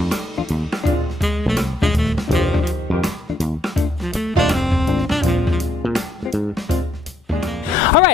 All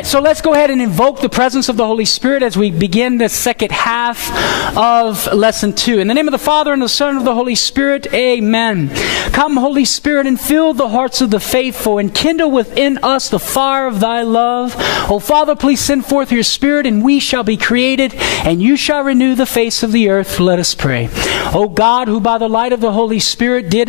so let's go ahead and invoke the presence of the Holy Spirit as we begin the second half of lesson two. In the name of the Father and the Son and of the Holy Spirit, amen. Come, Holy Spirit, and fill the hearts of the faithful and kindle within us the fire of thy love. O Father, please send forth your Spirit, and we shall be created, and you shall renew the face of the earth. Let us pray. O God, who by the light of the Holy Spirit did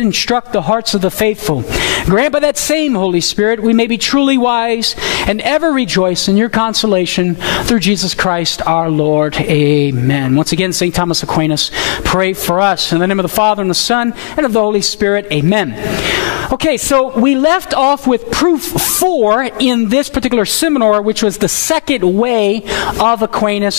instruct the hearts of the faithful, grant by that same Holy Spirit we may be truly wise and ever rejoice in your consolation through Jesus Christ our Lord. Amen. Once again, St. Thomas Aquinas, pray for us. In the name of the Father and the Son and of the Holy Spirit. Amen. Okay, so we left off with proof four in this particular seminar, which was the second way of Aquinas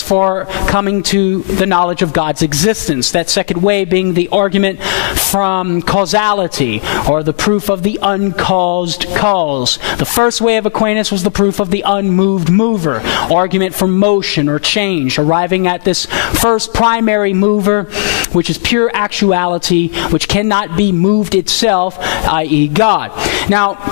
for coming to the knowledge of God's existence. That second way being the argument from causality, or the proof of the uncaused cause. The first way of Aquinas was the proof of the unmoved mover, argument from motion or change, arriving at this first primary mover, which is pure actuality, which cannot be moved itself, i.e., God. Now,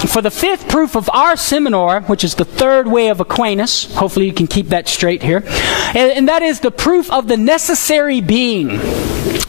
for the fifth proof of our seminar, which is the third way of Aquinas, hopefully you can keep that straight here, and, and that is the proof of the necessary being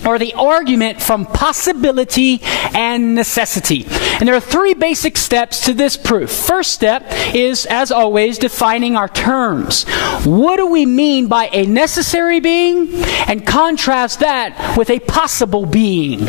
or the argument from possibility and necessity. And there are three basic steps to this proof. First step is, as always, defining our terms. What do we mean by a necessary being? And contrast that with a possible being.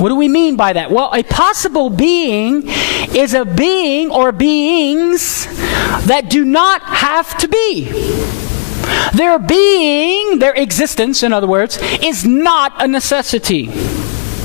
What do we mean by that? Well, a possible being is a being or beings that do not have to be. Their being, their existence, in other words, is not a necessity.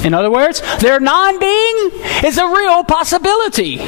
In other words, their non being is a real possibility.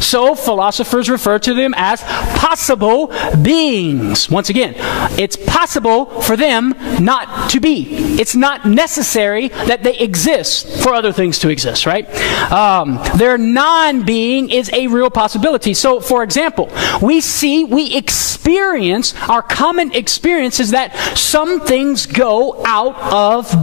So philosophers refer to them as possible beings. Once again, it's possible for them not to be. It's not necessary that they exist for other things to exist, right? Um, their non being is a real possibility. So, for example, we see, we experience, our common experience is that some things go out of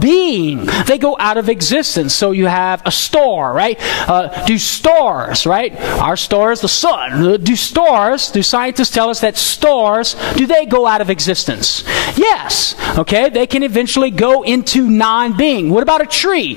being, they go out of existence. So, you have a star, right? Uh, do stars, right? Our stars, the sun. Do stars, do scientists tell us that stars, do they go out of existence? Yes. Okay, they can eventually go into non being. What about a tree?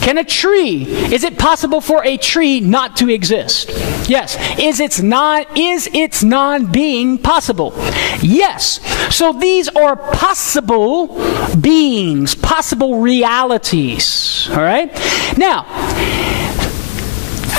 Can a tree, is it possible for a tree not to exist? Yes. Is its non is its non-being possible? Yes. So these are possible beings, possible realities. All right? Now,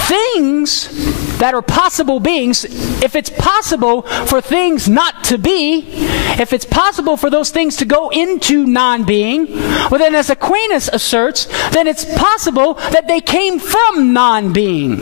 things that are possible beings, if it's possible for things not to be, if it's possible for those things to go into non being, well, then, as Aquinas asserts, then it's possible that they came from non being.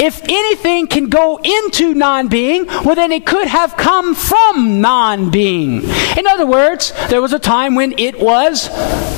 If anything can go into non being, well, then it could have come from non being. In other words, there was a time when it was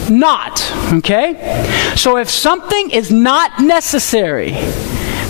not. Okay? So if something is not necessary,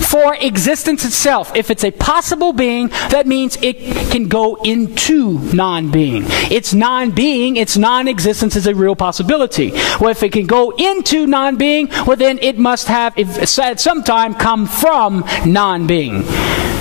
for existence itself. If it's a possible being, that means it can go into non being. Its non being, its non existence is a real possibility. Well, if it can go into non being, well, then it must have, if, at some time, come from non being.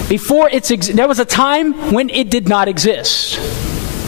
Before it's, ex- there was a time when it did not exist.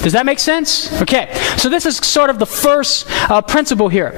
Does that make sense? Okay, so this is sort of the first uh, principle here.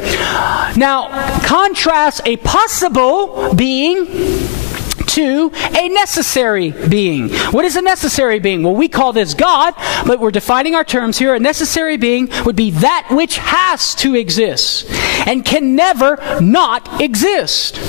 Now, contrast a possible being to a necessary being. What is a necessary being? Well, we call this God, but we're defining our terms here. A necessary being would be that which has to exist and can never not exist.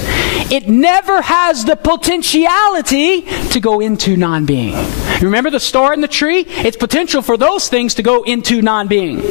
It never has the potentiality to go into non being. Remember the star and the tree? It's potential for those things to go into non being.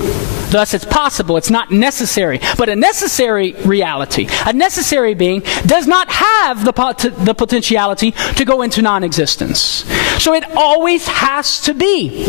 Thus, it's possible. It's not necessary. But a necessary reality, a necessary being, does not have the, pot- the potentiality to go into non existence. So it always has to be.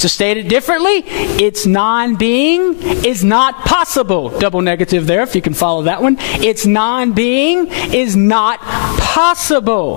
To state it differently, its non being is not possible. Double negative there, if you can follow that one. Its non being is not possible.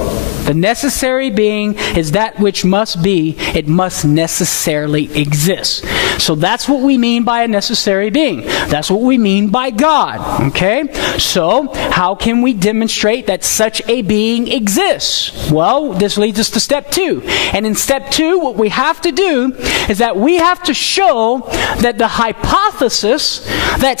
The necessary being is that which must be, it must necessarily exist. So that's what we mean by a necessary being. That's what we mean by God. Okay? So, how can we demonstrate that such a being exists? Well, this leads us to step two. And in step two, what we have to do is that we have to show that the hypothesis that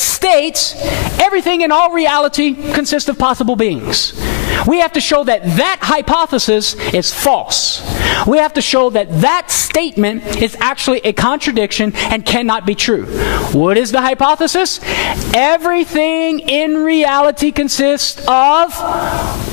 states everything in all reality consists of possible beings. We have to show that that hypothesis is false. We have to show that that statement is actually a contradiction and cannot be true. What is the hypothesis? Everything in reality consists of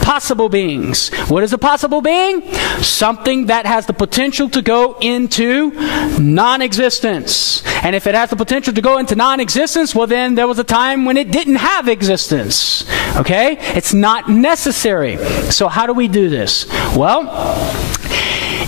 possible beings. What is a possible being? Something that has the potential to go into non existence. And if it has the potential to go into non existence, well, then there was a time when it didn't have existence. Okay? It's not necessary. So, how do we do this? Well,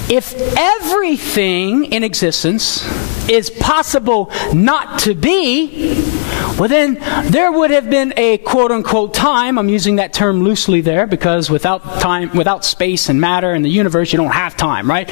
if everything in existence is possible not to be, well, then there would have been a quote unquote time. I'm using that term loosely there because without time, without space and matter in the universe, you don't have time, right?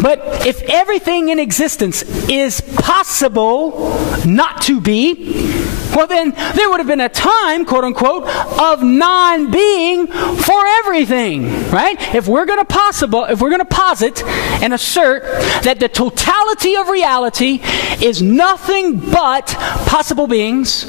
But if everything in existence is possible not to be, well, then there would have been a time, quote unquote, of non being for everything, right? If we're going to possible, if we're going to posit and assert that the totality of reality is nothing but possible beings,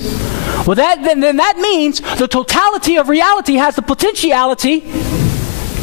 well, that, then, then that means the totality of reality has the potentiality.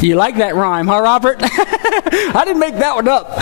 You like that rhyme, huh, Robert? I didn't make that one up.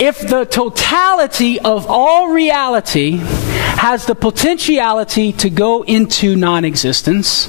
if the totality of all reality has the potentiality to go into non existence,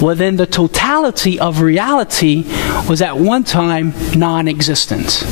well, then the totality of reality was at one time non existent,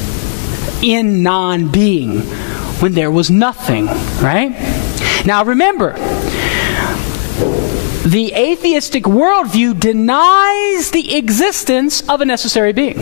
in non being, when there was nothing, right? Now remember, the atheistic worldview denies the existence of a necessary being.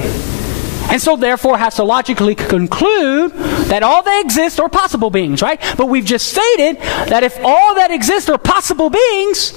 And so, therefore, has to logically conclude that all that exist are possible beings, right? But we've just stated that if all that exists are possible beings,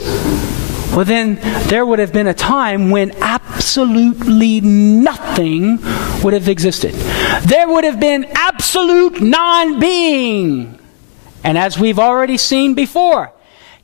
well, then there would have been a time when absolutely nothing would have existed. There would have been absolute non being. And as we've already seen before,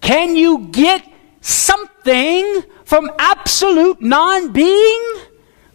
can you get something from absolute non being?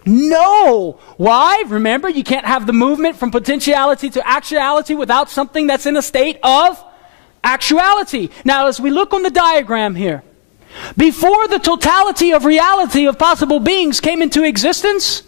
No. Why? Remember, you can't have the movement from potentiality to actuality without something that's in a state of actuality. Now, as we look on the diagram here, before the totality of reality of possible beings came into existence,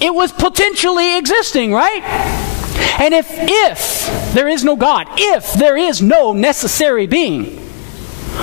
it was potentially existing, right? And if if there is no God, if there is no necessary being,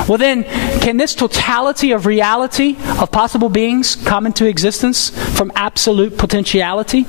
well, then, can this totality of reality of possible beings come into existence from absolute potentiality?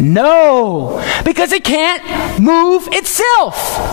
No, because it can't move itself.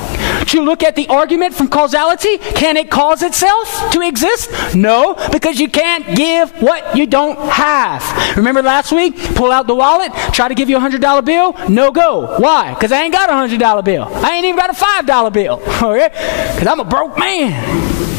To look at the argument from causality, can it cause itself to exist? No, because you can't give what you don't have. Remember last week? Pull out the wallet, try to give you a $100 bill, no go. Why? Because I ain't got a $100 bill. I ain't even got a $5 bill. Oh, okay? Because I'm a broke man.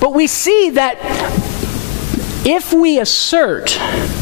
But we see that if we assert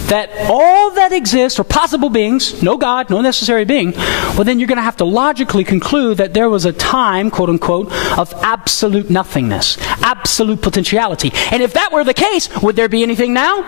that all that exists are possible beings, no God, no necessary being, well, then you're going to have to logically conclude that there was a time, quote unquote, of absolute nothingness, absolute potentiality. And if that were the case, would there be anything now?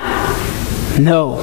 No.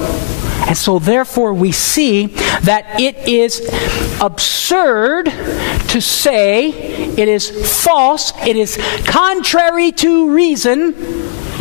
And so, therefore, we see that it is absurd to say, it is false, it is contrary to reason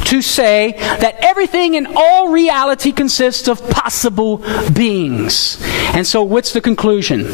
to say that everything in all reality consists of possible beings. And so, what's the conclusion?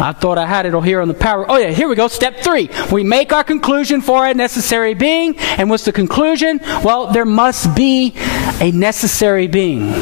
I thought I had it all here on the power. Oh, yeah, here we go. Step three. We make our conclusion for a necessary being. And what's the conclusion? Well, there must be a necessary being.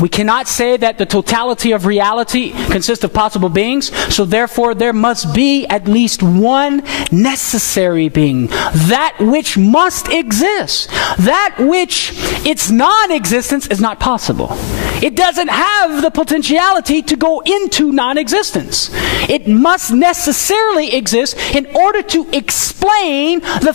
We cannot say that the totality of reality consists of possible beings, so therefore there must be at least one necessary being, that which must exist, that which its non existence is not possible. It doesn't have the potentiality to go into non existence. It must necessarily exist in order to explain the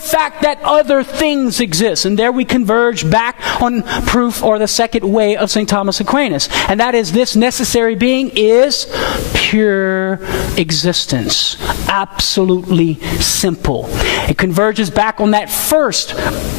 fact that other things exist. And there we converge back on proof or the second way of St. Thomas Aquinas. And that is this necessary being is pure existence. Absolutely simple. It converges back on that first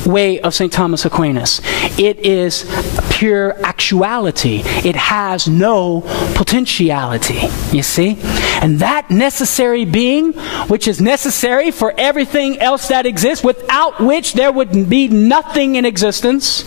way of St. Thomas Aquinas. It is pure actuality. It has no potentiality. You see? And that necessary being, which is necessary for everything else that exists, without which there would be nothing in existence,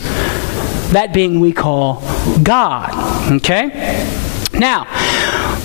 that being we call God. Okay? Now,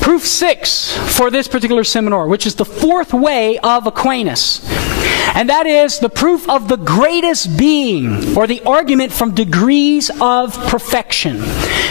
proof six for this particular seminar, which is the fourth way of Aquinas. And that is the proof of the greatest being, or the argument from degrees of perfection.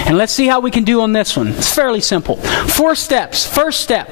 And let's see how we can do on this one. It's fairly simple. Four steps. First step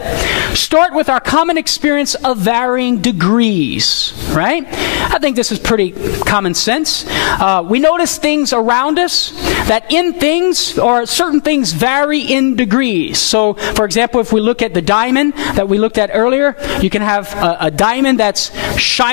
start with our common experience of varying degrees, right? I think this is pretty common sense. Uh, we notice things around us that in things, or certain things vary in degrees. So, for example, if we look at the diamond that we looked at earlier, you can have a, a diamond that's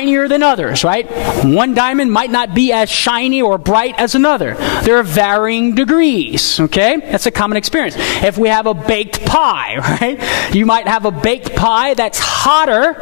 shinier than others, right? One diamond might not be as shiny or bright as another. There are varying degrees, okay? That's a common experience. If we have a baked pie, right? You might have a baked pie that's hotter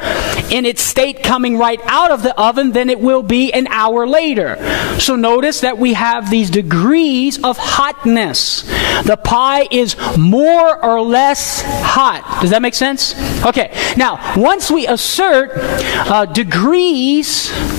in its state coming right out of the oven than it will be an hour later. So notice that we have these degrees of hotness. The pie is more or less hot. Does that make sense? Okay. Now, once we assert uh, degrees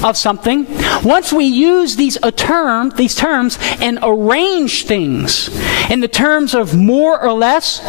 of something, once we use these term, these terms and arrange things in the terms of more or less,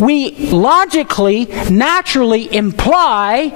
we logically, naturally imply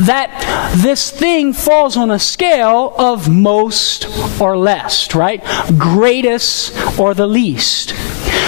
that this thing falls on a scale of most or less, right? Greatest or the least.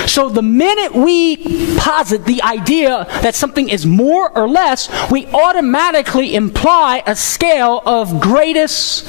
So the minute we posit the idea that something is more or less, we automatically imply a scale of greatest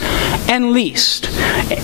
and least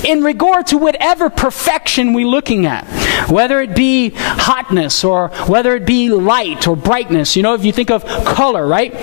in regard to whatever perfection we're looking at, whether it be hotness or whether it be light or brightness. You know, if you think of color, right?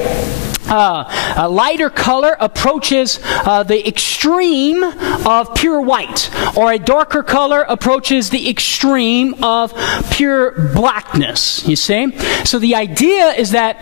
Uh, a lighter color approaches uh, the extreme of pure white, or a darker color approaches the extreme of pure blackness. You see? So the idea is that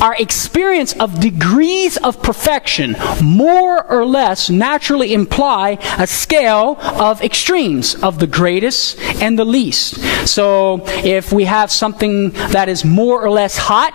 our experience of degrees of perfection more or less naturally imply a scale of extremes of the greatest and the least. So if we have something that is more or less hot,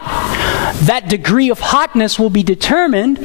that degree of hotness will be determined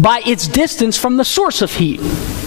by its distance from the source of heat.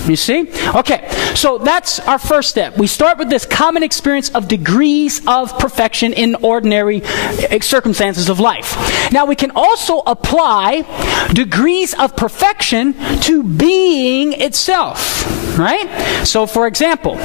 You see? Okay, so that's our first step. We start with this common experience of degrees of perfection in ordinary eh, circumstances of life. Now, we can also apply degrees of perfection to being itself, right? So, for example,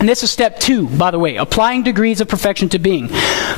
and this is step two, by the way, applying degrees of perfection to being.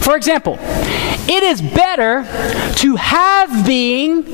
For example, it is better to have being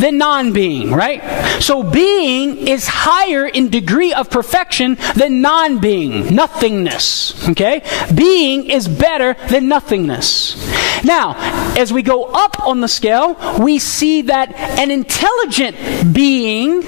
than non being, right? So being is higher in degree of perfection than non being, nothingness, okay? Being is better than nothingness. Now, as we go up on the scale, we see that an intelligent being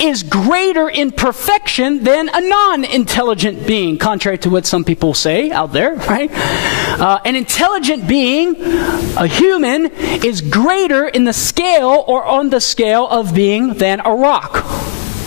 is greater in perfection than a non intelligent being, contrary to what some people say out there, right? Uh, an intelligent being, a human, is greater in the scale or on the scale of being than a rock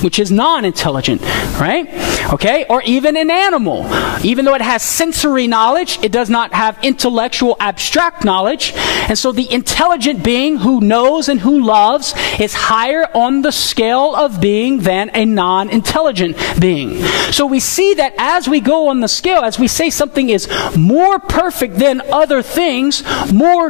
which is non intelligent, right? Okay? Or even an animal. Even though it has sensory knowledge, it does not have intellectual abstract knowledge. And so the intelligent being who knows and who loves is higher on the scale of being than a non intelligent being. So we see that as we go on the scale, as we say something is more perfect than other things, more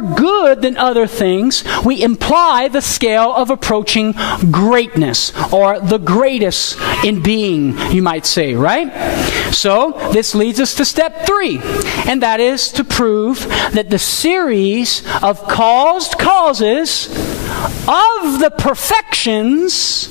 good than other things, we imply the scale of approaching greatness or the greatest in being, you might say, right? So, this leads us to step three, and that is to prove that the series of caused causes of the perfections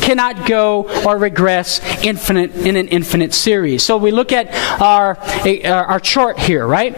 cannot go or regress infinite in an infinite series. So we look at our our chart here, right?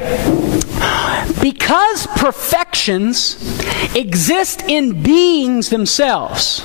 Because perfections exist in beings themselves.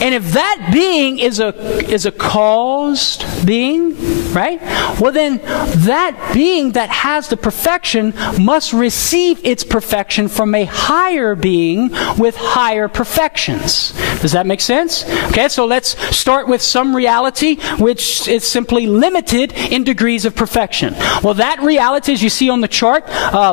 And if that being is a is a caused being, right? Well then that being that has the perfection must receive its perfection from a higher being with higher perfections. Does that make sense? Okay, so let's start with some reality which is simply limited in degrees of perfection. Well, that reality, as you see on the chart, uh,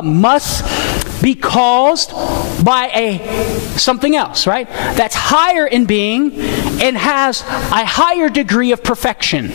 must be caused by a something else, right? That's higher in being and has a higher degree of perfection.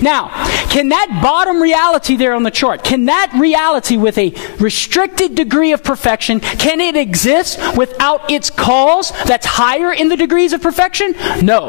Now, can that bottom reality there on the chart, can that reality with a restricted degree of perfection, can it exist without its cause that's higher in the degrees of perfection? No.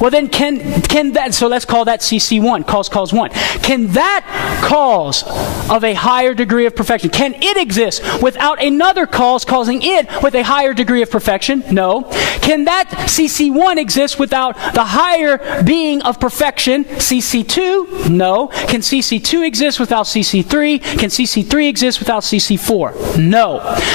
Well then can can that so let's call that CC1, cause cause 1. Can that cause of a higher degree of perfection, can it exist without another cause causing it with a higher degree of perfection? No. Can that CC1 exist without the higher being of perfection, CC2 CC2? No. Can CC2 exist without CC3? Can CC3 exist without CC4? No.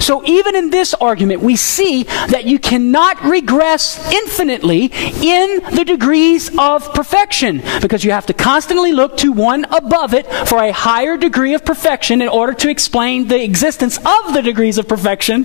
So even in this argument, we see that you cannot regress infinitely in the degrees of perfection because you have to constantly look to one above it for a higher degree of perfection in order to explain the existence of the degrees of perfection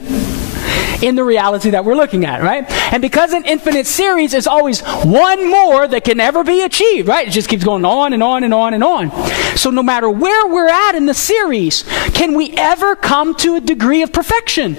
in the reality that we're looking at, right? And because an infinite series is always one more that can never be achieved, right? It just keeps going on and on and on and on. So no matter where we're at in the series, can we ever come to a degree of perfection?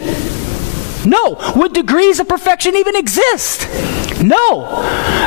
No. Would degrees of perfection even exist? No.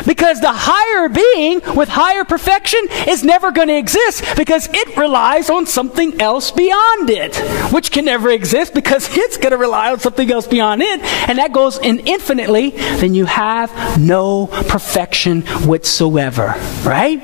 Because the higher being with higher perfection is never going to exist because it relies on something else beyond it, which can never exist because it's going to rely on something else beyond it, and that goes in infinitely, then you have no perfection whatsoever, right?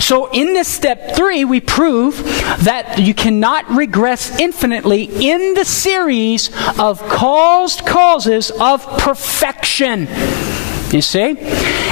So in this step three, we prove that you cannot regress infinitely in the series of causes of perfection. You see?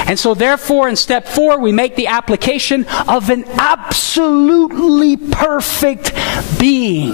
And so, therefore, in step four, we make the application of an absolutely perfect being.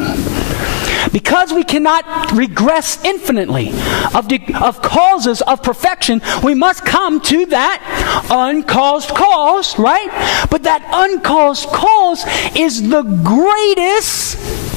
Because we cannot regress infinitely of, de- of causes of perfection, we must come to that uncaused cause, right? But that uncaused cause is the greatest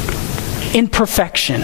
in perfection.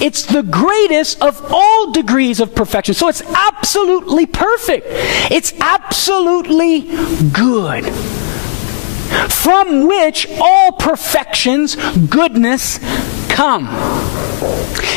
It's the greatest of all degrees of perfection. So it's absolutely perfect. It's absolutely good. From which all perfections, goodness, come.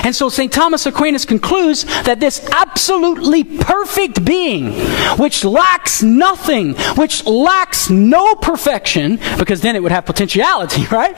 And so St. Thomas Aquinas concludes that this absolutely perfect being, which lacks nothing, which lacks no perfection, because then it would have potentiality, right?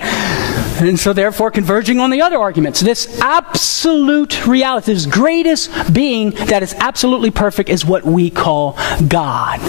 And so, therefore, converging on the other arguments, this absolute reality, this greatest being that is absolutely perfect, is what we call God.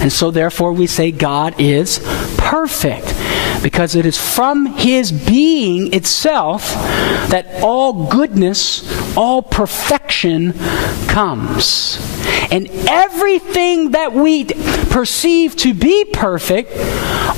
And so, therefore, we say God is perfect because it is from his being itself that all goodness, all perfection comes. And everything that we perceive to be perfect,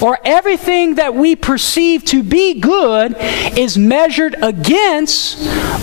or everything that we perceive to be good, is measured against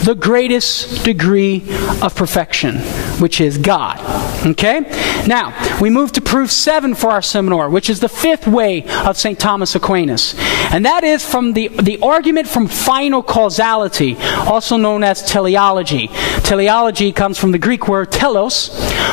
the greatest degree of perfection, which is God. Okay? Now, we move to proof seven for our seminar, which is the fifth way of St. Thomas Aquinas. And that is from the, the argument from final causality, also known as teleology. Teleology comes from the Greek word telos,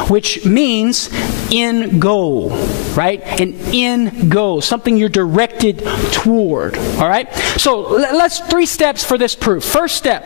which means in goal, right? An in go, something you're directed toward, all right? So let's three steps for this proof. First step.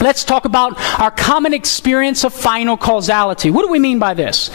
Let's talk about our common experience of final causality. What do we mean by this?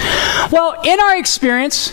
Well, in our experience,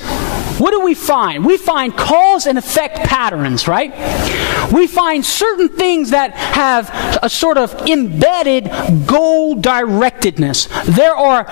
what do we find? We find cause and effect patterns, right? We find certain things that have a sort of embedded goal directedness. There are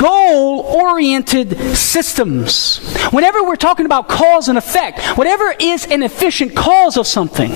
goal oriented systems. Whenever we're talking about cause and effect, whatever is an efficient cause of something,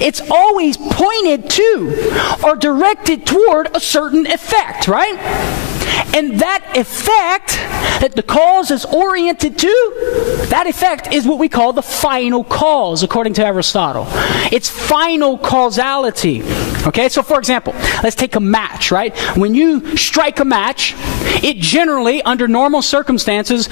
it's always pointed to or directed toward a certain effect, right? And that effect that the cause is oriented to, that effect is what we call the final cause, according to Aristotle. It's final causality. Okay, so for example, let's take a match, right? When you strike a match, it generally, under normal circumstances,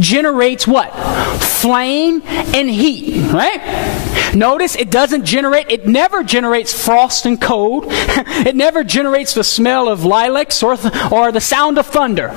generates what? Flame and heat, right? Notice it doesn't generate, it never generates frost and cold. it never generates the smell of lilacs or, or the sound of thunder.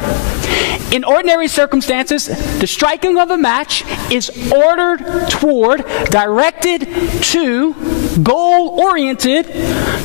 In ordinary circumstances, the striking of a match is ordered toward, directed to, goal oriented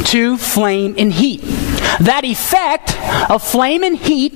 to flame and heat. That effect of flame and heat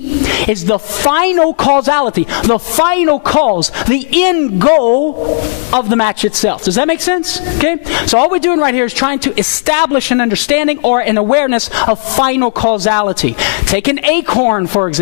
is the final causality, the final cause, the end goal of the match itself. Does that make sense? Okay? So all we're doing right here is trying to establish an understanding or an awareness of final causality. Take an acorn, for example.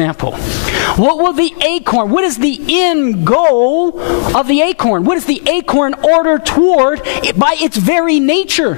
What will the acorn, what is the end goal of the acorn? What is the acorn order toward by its very nature?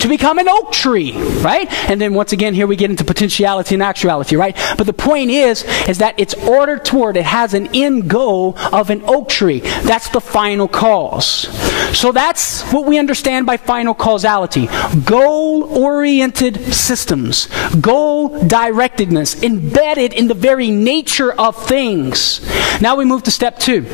To become an oak tree, right? And then once again, here we get into potentiality and actuality, right? But the point is, is that it's ordered toward, it has an end goal of an oak tree. That's the final cause. So that's what we understand by final causality. Goal-oriented systems. Goal-directedness. Embedded in the very nature of things. Now we move to step two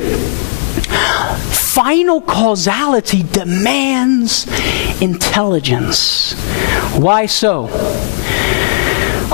final causality demands intelligence. Why so?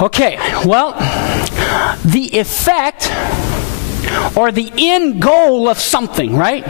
Okay, well, the effect or the end goal of something, right?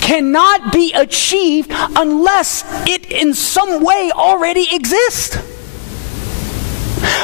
Cannot be achieved unless it in some way already exists.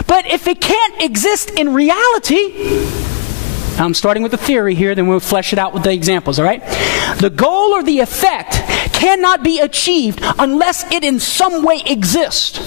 But if it can't exist in reality, I'm starting with the theory here, then we'll flesh it out with the examples, all right? The goal or the effect cannot be achieved unless it in some way exists.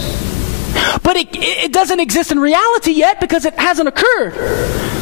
But it, it doesn't exist in reality yet because it hasn't occurred.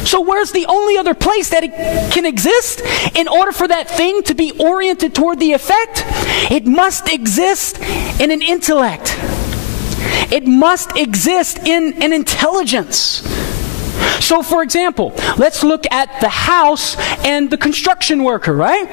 So, where's the only other place that it can exist in order for that thing to be oriented toward the effect? It must exist in an intellect, it must exist in an intelligence. So, for example, let's look at the house and the construction worker, right?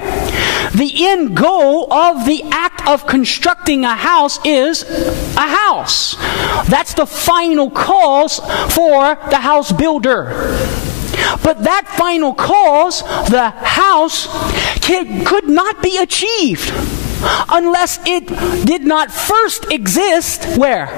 The end goal of the act of constructing a house is a house. That's the final cause for the house builder. But that final cause, the house, can, could not be achieved unless it did not first exist where?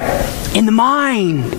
In the mind.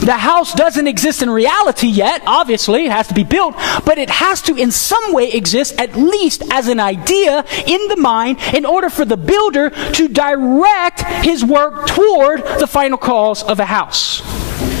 The house doesn't exist in reality yet, obviously, it has to be built, but it has to in some way exist, at least as an idea in the mind, in order for the builder to direct his work toward the final cause of a house.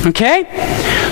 Okay?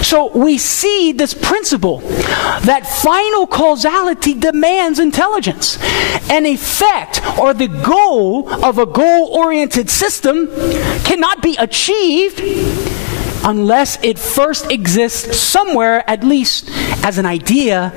So we see this principle that final causality demands intelligence. An effect or the goal of a goal oriented system cannot be achieved unless it first exists somewhere, at least as an idea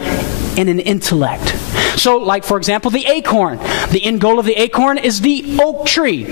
in an intellect. So, like for example, the acorn. The end goal of the acorn is the oak tree.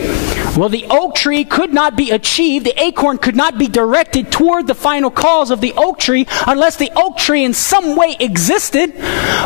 Well, the oak tree could not be achieved, the acorn could not be directed toward the final cause of the oak tree unless the oak tree in some way existed,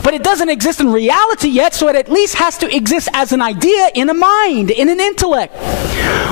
but it doesn't exist in reality yet, so it at least has to exist as an idea in a mind, in an intellect,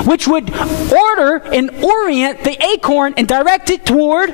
which would order and orient the acorn and direct it toward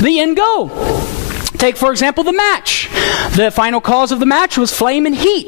the end goal. Take, for example, the match. The final cause of the match was flame and heat.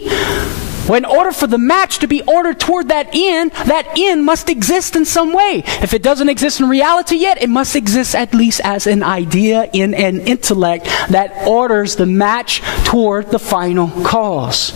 Well, in order for the match to be ordered toward that end, that end must exist in some way. If it doesn't exist in reality yet, it must exist at least as an idea in an intellect that orders the match toward the final cause.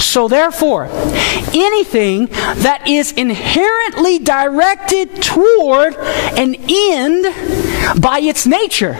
So, therefore, anything that is inherently directed toward an end by its nature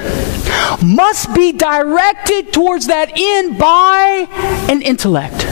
must be directed towards that end by an intellect.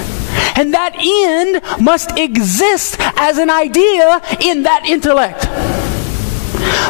And that end must exist as an idea in that intellect.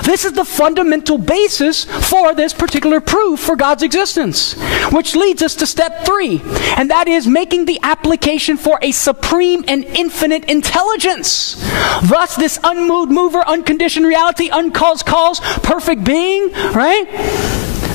This is the fundamental basis for this particular proof for God's existence, which leads us to step three, and that is making the application for a supreme and infinite intelligence. Thus, this unmoved mover, unconditioned reality, uncaused cause, perfect being, right?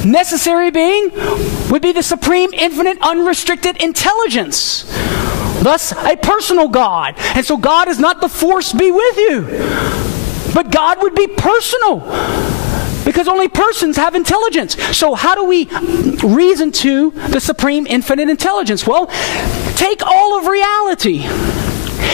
Necessary being would be the supreme, infinite, unrestricted intelligence. Thus, a personal God. And so, God is not the force be with you. But God would be personal because only persons have intelligence. So, how do we reason to the supreme infinite intelligence? Well, take all of reality.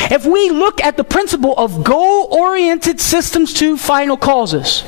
If we look at the principle of goal oriented systems to final causes,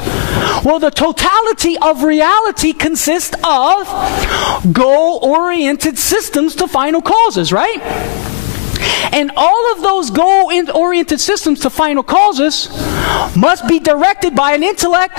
well, the totality of reality consists of goal oriented systems to final causes, right? And all of those goal oriented systems to final causes must be directed by an intellect.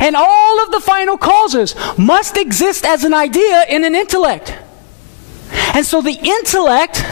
And all of the final causes must exist as an idea in an intellect. And so the intellect,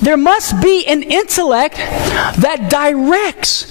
there must be an intellect that directs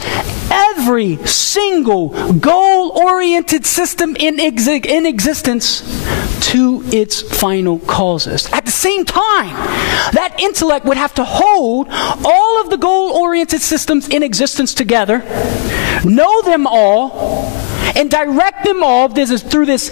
every single goal oriented system in, in existence to its final causes. At the same time, that intellect would have to hold all of the goal oriented systems in existence together, know them all, and direct them all this is through this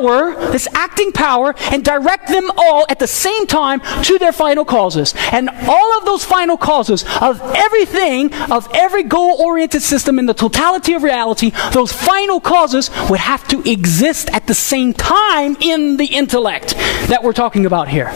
power, this acting power, and direct them all at the same time to their final causes. And all of those final causes of everything, of every goal oriented system in the totality of reality, those final causes would have to exist at the same time in the intellect that we're talking about here.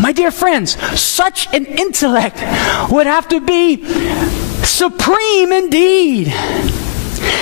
My dear friends, such an intellect would have to be supreme indeed.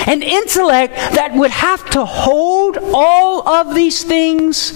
An intellect that would have to hold all of these things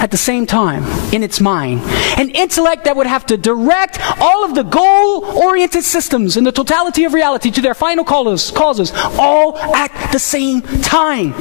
at the same time in its mind. An intellect that would have to direct all of the goal oriented systems in the totality of reality to their final causes, causes all at the same time.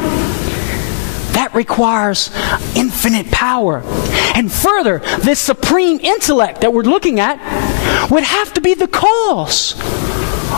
That requires infinite power. And further, this supreme intellect that we're looking at would have to be the cause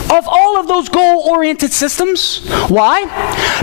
of all of those goal oriented systems. Why?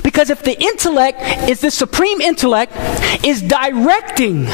Because if the intellect is the supreme intellect, is directing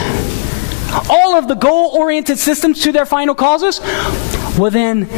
all of the goal oriented systems to their final causes, well, then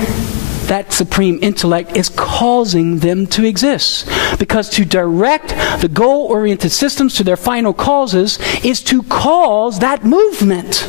that supreme intellect is causing them to exist. Because to direct the goal oriented systems to their final causes is to cause that movement.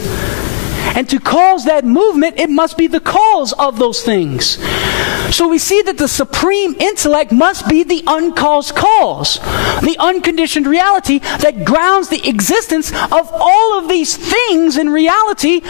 And to cause that movement, it must be the cause of those things. So we see that the supreme intellect must be the uncaused cause, the unconditioned reality that grounds the existence of all of these things in reality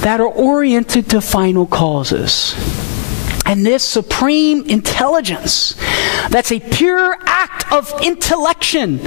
that are oriented to final causes. And this supreme intelligence, that's a pure act of intellection,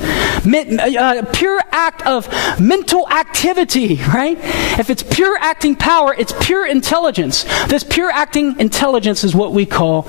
a uh, pure act of mental activity, right? If it's pure acting power, it's pure intelligence. This pure acting intelligence is what we call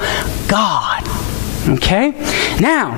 God. Okay? Now,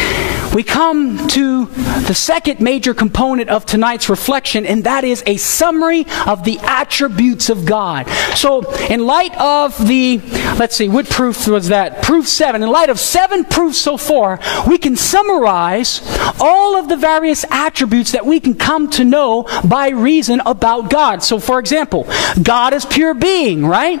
we come to the second major component of tonight's reflection, and that is a summary of the attributes of God. So, in light of the, let's see, what proof was that? Proof seven. In light of seven proofs so far, we can summarize all of the various attributes that we can come to know by reason about God. So, for example, God is pure being, right?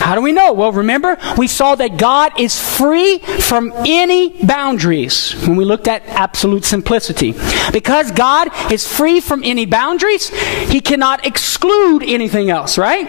How do we know? Well, remember, we saw that God is free from any boundaries when we looked at absolute simplicity. Because God is free from any boundaries, He cannot exclude anything else, right?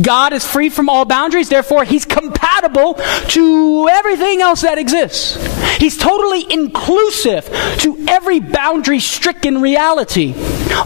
God is free from all boundaries, therefore, He's compatible to everything else that exists. He's totally inclusive to every boundary stricken reality.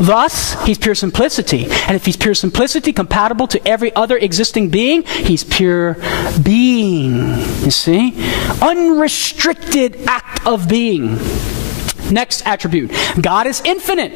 Thus, He's pure simplicity. And if He's pure simplicity, compatible to every other existing being, He's pure being. You see? Unrestricted act of being. Next attribute God is infinite.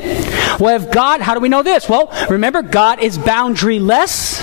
Well, if God, how do we know this? Well, remember, God is boundaryless.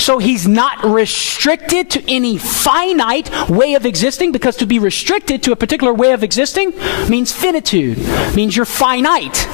So he's not restricted to any finite way of existing because to be restricted to a particular way of existing means finitude, means you're finite.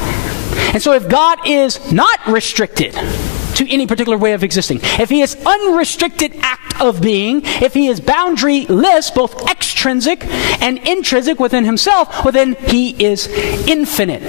And so if God is not restricted to any particular way of existing, if he is unrestricted act of being, if he is boundaryless, both extrinsic and intrinsic within himself, well then he is infinite,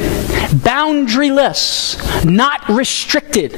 boundaryless, not restricted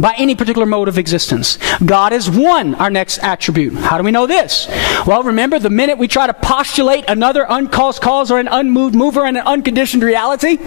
by any particular mode of existence. God is one, our next attribute. How do we know this? Well, remember the minute we try to postulate another uncaused cause or an unmoved mover and an unconditioned reality,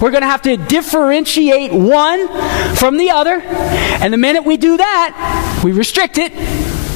we're going to have to differentiate one from the other. And the minute we do that, we restrict it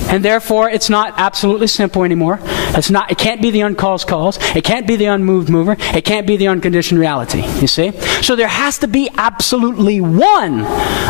and therefore, it's not absolutely simple anymore. It's not, it can't be the uncaused cause. It can't be the unmoved mover. It can't be the unconditioned reality. You see? So there has to be absolutely one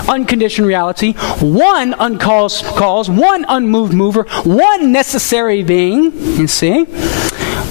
unconditioned reality, one uncaused cause, one unmoved mover, one necessary being. You see?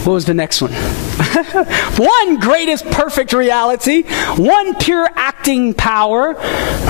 What was the next one? one greatest perfect reality, one pure acting power.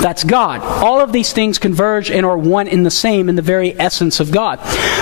That's God. All of these things converge and are one in the same in the very essence of God.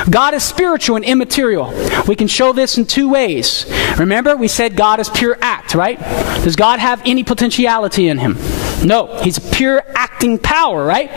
God is spiritual and immaterial. We can show this in two ways. Remember, we said God is pure act, right? Does God have any potentiality in him? No, he's a pure acting power, right?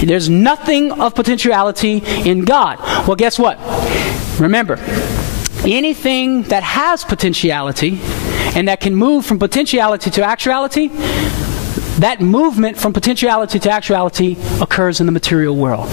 There's nothing of potentiality in God. Well, guess what? Remember, anything that has potentiality and that can move from potentiality to actuality, that movement from potentiality to actuality occurs in the material world.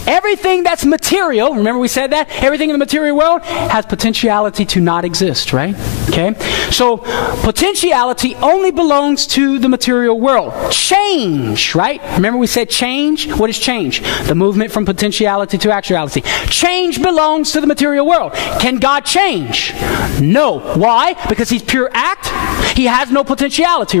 Everything that's material, remember we said that? Everything in the material world has potentiality to not exist, right? Okay? So, potentiality only belongs to the material world. Change, right? Remember we said change? What is change? The movement from potentiality to actuality. Change belongs to the material world. Can God change? No. Why? Because He's pure act. He has no potentiality,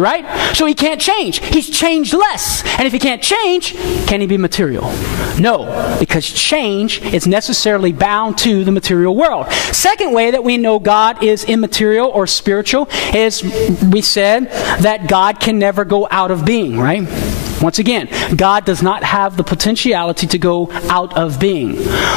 right? So He can't change. He's changed less. And if he can't change, can he be material? No, because change is necessarily bound to the material world. Second way that we know God is immaterial or spiritual is we said that God can never go out of being, right? Once again, God does not have the potentiality to go out of being.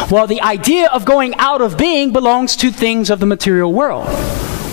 Well, the idea of going out of being belongs to things of the material world.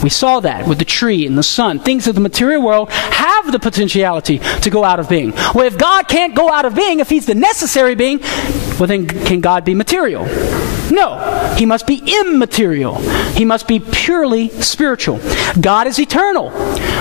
We saw that with the tree and the sun. Things of the material world have the potentiality to go out of being. Well, if God can't go out of being, if He's the necessary being, well, then can God be material? No. He must be immaterial. He must be purely spiritual. God is eternal.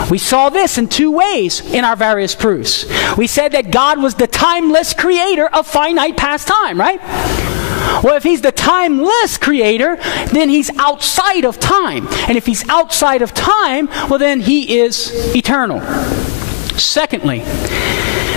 We saw this in two ways in our various proofs. We said that God was the timeless creator of finite past time, right? Well, if he's the timeless creator, then he's outside of time. And if he's outside of time, well, then he is eternal. Secondly,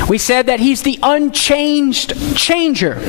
we said that he's the unchanged changer.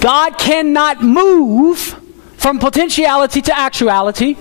God cannot move from potentiality to actuality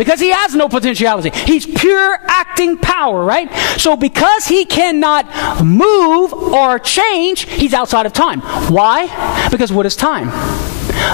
because he has no potentiality. He's pure acting power, right? So because he cannot move or change, he's outside of time. Why? Because what is time?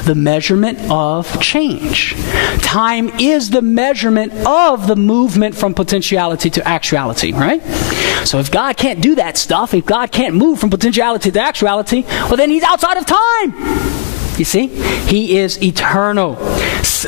the measurement of change. Time is the measurement of the movement from potentiality to actuality, right? So if God can't do that stuff, if God can't move from potentiality to actuality, well, then he's outside of time. You see? He is eternal.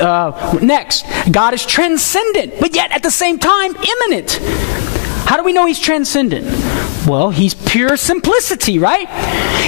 Uh, next, God is transcendent, but yet at the same time immanent. How do we know he's transcendent? Well, he's pure simplicity, right?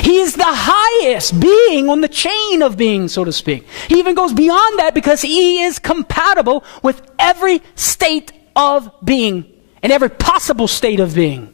He is the highest being on the chain of being, so to speak. He even goes beyond that because he is compatible with every state of being and every possible state of being.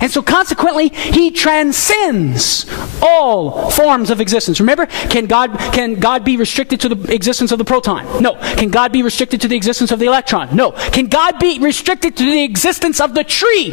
And so consequently, he transcends all forms of existence. Remember, can God, can God be restricted to the existence of the proton? No. Can God be restricted to the existence of the electron? No. Can God be restricted to the existence of the tree?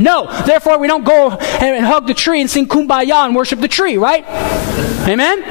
No. Therefore, we don't go and hug the tree and sing kumbaya and worship the tree, right? Amen?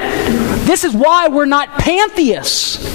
This is why we're not pantheists.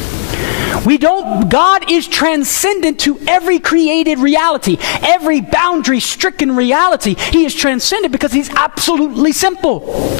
We don't, God is transcendent to every created reality, every boundary stricken reality. He is transcendent because He's absolutely simple.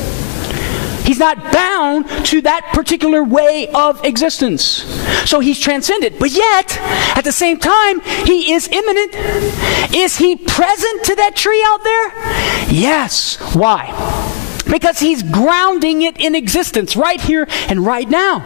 He's not bound to that particular way of existence. So he's transcendent. But yet, at the same time, he is immanent. Is he present to that tree out there? Yes. Why? Because he's grounding it in existence right here and right now.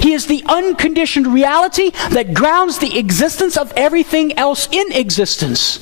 He is the unconditioned reality that grounds the existence of everything else in existence.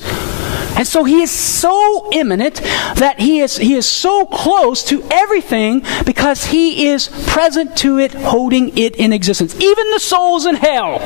And so he is so immanent that he is, he is so close to everything because he is present to it, holding it in existence. Even the souls in hell.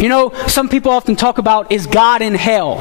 You know, some people often talk about is God in hell?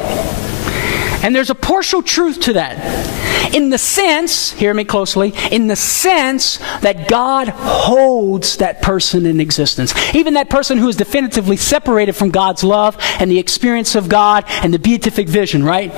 And there's a partial truth to that. In the sense, hear me closely, in the sense that God holds that person in existence. Even that person who is definitively separated from God's love and the experience of God and the beatific vision, right?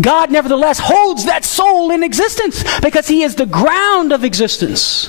God nevertheless holds that soul in existence because he is the ground of existence.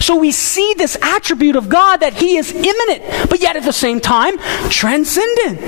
So we see this attribute of God that He is immanent, but yet at the same time transcendent.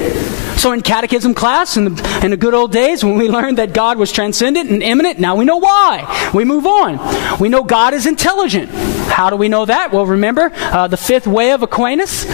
So in catechism class, in the, in the good old days when we learned that God was transcendent and immanent, now we know why. We move on. We know God is intelligent. How do we know that? Well, remember uh, the fifth way of Aquinas,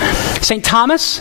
St. Thomas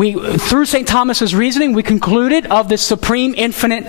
we, through St. Thomas's reasoning, we concluded of the supreme infinite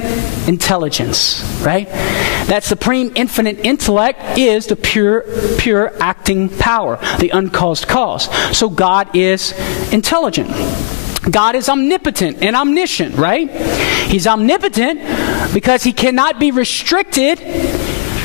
intelligence, right? That supreme infinite intellect is the pure, pure acting power, the uncaused cause. So God is intelligent. God is omnipotent and omniscient, right? He's omnipotent because he cannot be restricted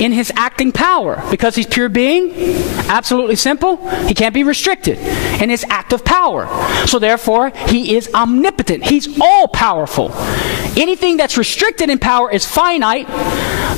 in his acting power because he's pure being, absolutely simple, he can't be restricted in his active power. So therefore, he is omnipotent. He's all powerful. Anything that's restricted in power is finite.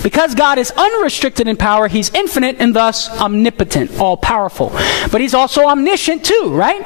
Because God is unrestricted in power, he's infinite and thus omnipotent, all powerful. But he's also omniscient too, right?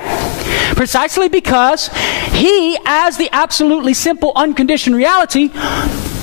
Precisely because he, as the absolutely simple, unconditioned reality,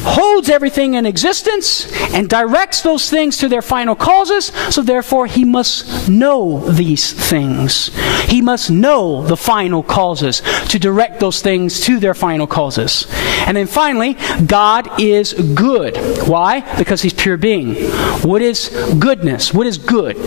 holds everything in existence and directs those things to their final causes, so therefore he must know these things. He must know the final causes to direct those things to their final causes. And then finally, God is good. Why? Because he's pure being. What is goodness? What is good?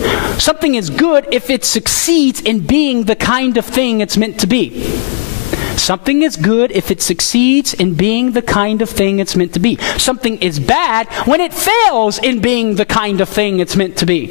Something is good if it succeeds in being the kind of thing it's meant to be. Something is good if it succeeds in being the kind of thing it's meant to be. Something is bad when it fails in being the kind of thing it's meant to be.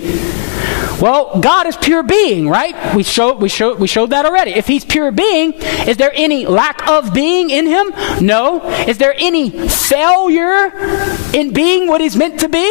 Well, God is pure being, right? We showed, we, showed, we showed that already. If He's pure being, is there any lack of being in Him? No. Is there any failure in being what He's meant to be?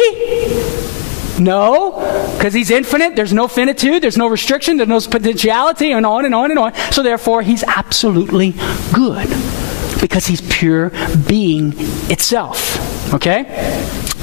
No, because he's infinite. There's no finitude. There's no restriction. There's no potentiality, and on and on and on. So therefore, he's absolutely good because he's pure being itself. Okay?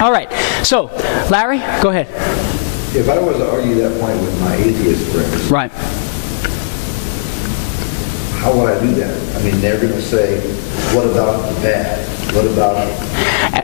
All right. So, Larry, go ahead. If I was to argue that point with my atheist friends, right? How would I do that? I mean, they're going to say, "What about the bad? What about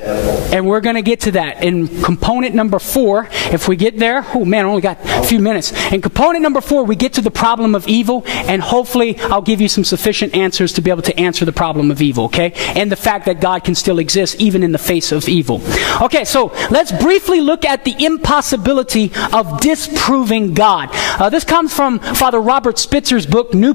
and we're going to get to that in component number four. If we get there, oh man, I only got a few minutes. In component number four, we get to the problem of evil, and hopefully I'll give you some sufficient answers to be able to answer the problem of evil, okay? And the fact that God can still exist even in the face of evil. Okay, so let's briefly look at the impossibility of disproving God. Uh, this comes from Father Robert Spitzer's book, New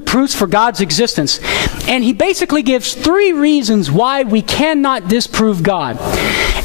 Proofs for God's Existence. And he basically gives three reasons why we cannot disprove God.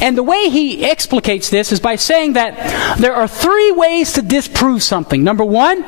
And the way he explicates this is by saying that there are three ways to disprove something. Number one,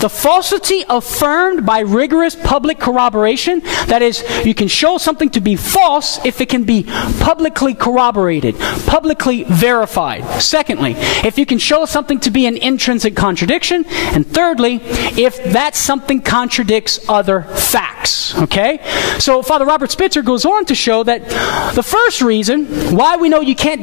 the falsity affirmed by rigorous public corroboration. That is, you can show something to be false if it can be publicly corroborated, publicly verified. Secondly, if you can show something to be an intrinsic contradiction. And thirdly, if that something contradicts other facts. Okay? So Father Robert Spitzer goes on to show that the first reason why we know you can't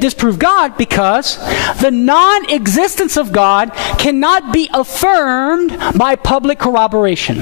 disprove God because the non existence of God cannot be affirmed by public corroboration.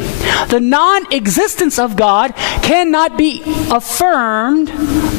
The non existence of God cannot be affirmed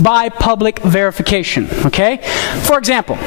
by public verification. Okay? For example,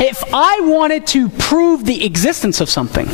if I wanted to prove the existence of something,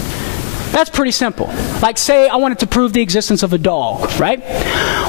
that's pretty simple. Like, say, I wanted to prove the existence of a dog, right?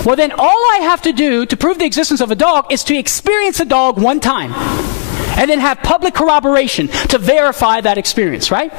Well, then all I have to do to prove the existence of a dog is to experience a dog one time. And then have public corroboration to verify that experience, right?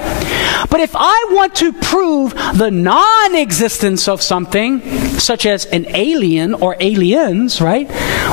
But if I want to prove the non existence of something, such as an alien or aliens, right?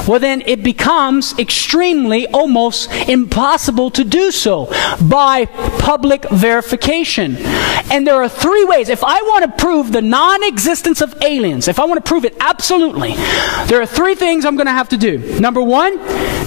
Well, then it becomes extremely, almost impossible to do so by public verification. And there are three ways. If I want to prove the non existence of aliens, if I want to prove it absolutely, there are three things I'm going to have to do. Number one,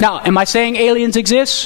now, am I saying aliens exist?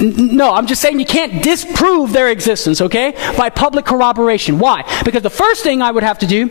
No, I'm just saying you can't disprove their existence, okay? By public corroboration. Why? Because the first thing I would have to do,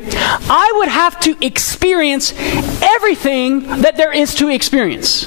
I would have to experience everything that there is to experience.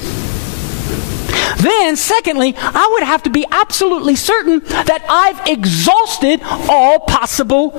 Then, secondly, I would have to be absolutely certain that I've exhausted all possible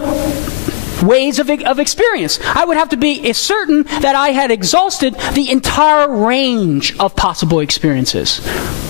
ways of, of experience. I would have to be certain that I had exhausted the entire range of possible experiences.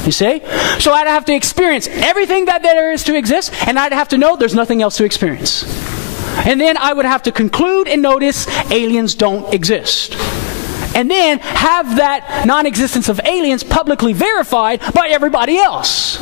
You see? So I'd have to experience everything that there is to exist, and I'd have to know there's nothing else to experience. And then I would have to conclude and notice aliens don't exist and then have that non existence of aliens publicly verified by everybody else.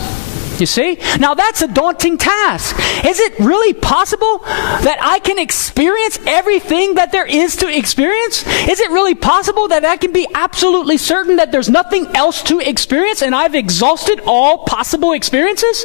You see? Now that's a daunting task. Is it really possible that I can experience everything that there is to experience? Is it really possible that I can be absolutely certain that there's nothing else to experience and I've exhausted all possible experiences?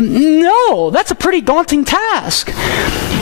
No, that's a pretty daunting task.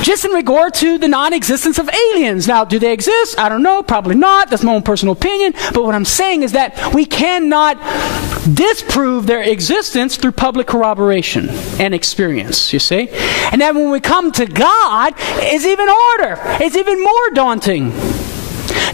Just in regard to the non existence of aliens. Now, do they exist? I don't know. Probably not. That's my own personal opinion. But what I'm saying is that we cannot disprove their existence through public corroboration and experience, you see? And then when we come to God, it's even harder, it's even more daunting.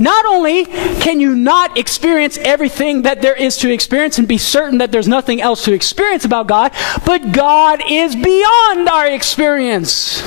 Not only can you not experience everything that there is to experience and be certain that there's nothing else to experience about God, but God is beyond our experience.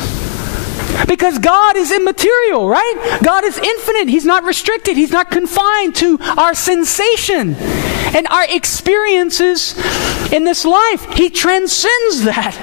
Because God is immaterial, right? God is infinite. He's not restricted. He's not confined to our sensation and our experiences in this life. He transcends that.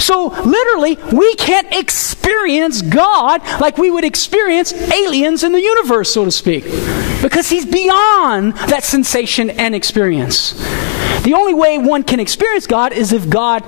So, literally, we can't experience God like we would experience aliens in the universe, so to speak, because He's beyond that sensation and experience. The only way one can experience God is if God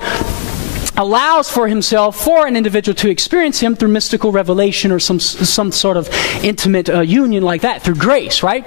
allows for himself, for an individual to experience him through mystical revelation or some, some sort of intimate uh, union like that, through grace, right?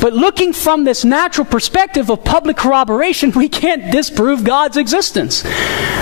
But looking from this natural perspective of public corroboration, we can't disprove God's existence.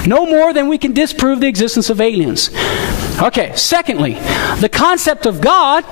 No more than we can disprove the existence of aliens. Okay, secondly, the concept of God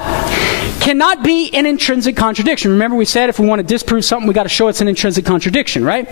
cannot be an intrinsic contradiction. Remember, we said if we want to disprove something, we got to show it's an intrinsic contradiction, right?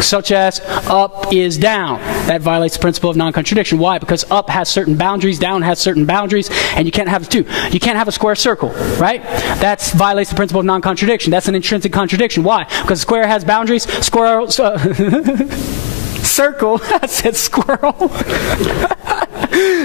Such as up is down. That violates the principle of non contradiction. Why? Because up has certain boundaries, down has certain boundaries, and you can't have the two. You can't have a square circle, right? That violates the principle of non contradiction. That's an intrinsic contradiction. Why? Because square has boundaries, square. Uh, circle. I said squirrel.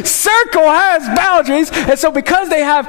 circle has boundaries, and so because they have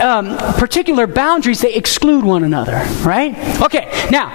um, particular boundaries, they exclude one another, right? Okay, now.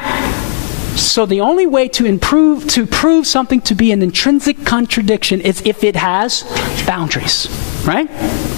So the only way to improve to prove something to be an intrinsic contradiction is if it has boundaries, right?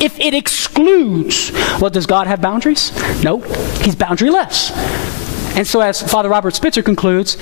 If it excludes, well, does God have boundaries? No, He's boundaryless. And so, as Father Robert Spitzer concludes,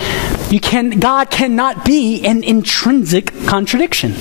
you can, God cannot be an intrinsic contradiction.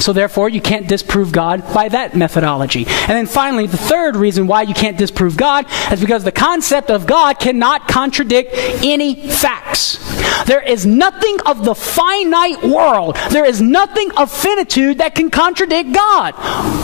So, therefore, you can't disprove God by that methodology. And then finally, the third reason why you can't disprove God is because the concept of God cannot contradict any facts. There is nothing of the finite world, there is nothing of finitude that can contradict God.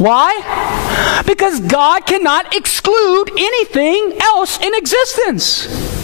Why? Because God cannot exclude anything else in existence.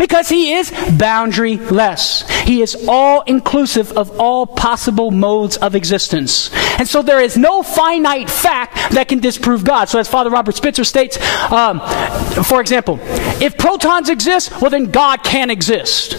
Because he is boundaryless. He is all inclusive of all possible modes of existence. And so there is no finite fact that can disprove God. So as Father Robert Spitzer states, um, for example, if protons exist, well then God can exist.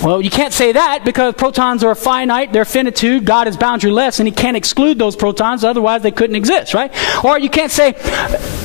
Well, you can't say that because protons are finite, they're finitude, God is boundaryless, and He can't exclude those protons, otherwise they couldn't exist, right? Or you can't say,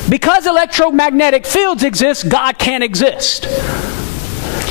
because electromagnetic fields exist, God can't exist.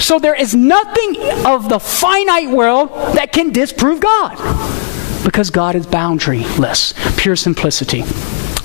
So there is nothing of the finite world that can disprove God because God is boundaryless, pure simplicity.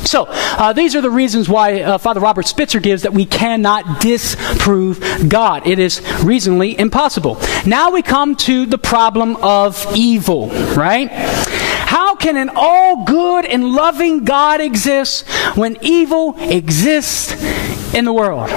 So, uh, these are the reasons why uh, Father Robert Spitzer gives that we cannot disprove God. It is reasonably impossible. Now we come to the problem of evil, right? How can an all good and loving God exist when evil exists in the world?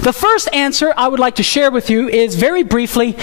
The first answer I would like to share with you is very briefly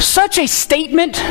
such a statement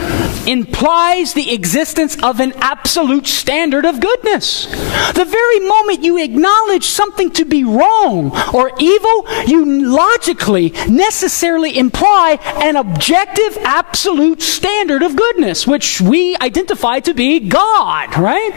implies the existence of an absolute standard of goodness. The very moment you acknowledge something to be wrong or evil, you logically, necessarily imply an objective, absolute standard of goodness, which we identify to be God, right?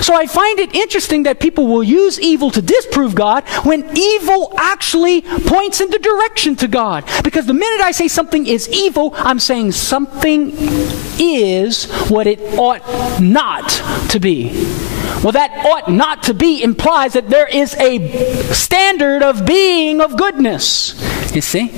So I find it interesting that people will use evil to disprove God when evil actually points in the direction to God. Because the minute I say something is evil, I'm saying something is what it ought not to be. Well, that ought not to be implies that there is a standard of being of goodness. You see?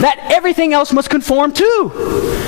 That everything else must conform to.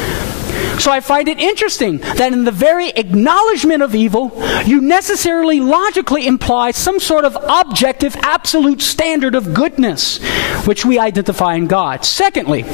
So I find it interesting that in the very acknowledgement of evil, you necessarily logically imply some sort of objective, absolute standard of goodness, which we identify in God. Secondly,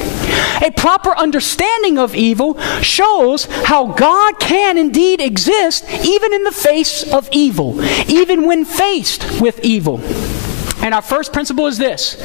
a proper understanding of evil shows how God can indeed exist even in the face of evil, even when faced with evil. And our first principle is this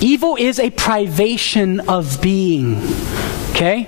evil is a privation of being. Okay?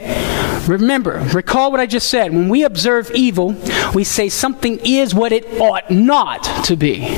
Remember, recall what I just said. When we observe evil, we say something is what it ought not to be.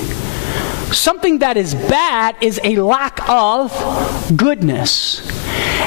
Something that is bad is a lack of goodness.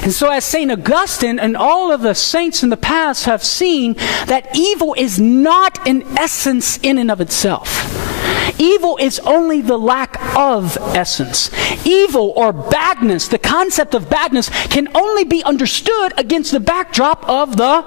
And so, as St. Augustine and all of the saints in the past have seen, that evil is not an essence in and of itself. Evil is only the lack of essence. Evil or badness, the concept of badness, can only be understood against the backdrop of the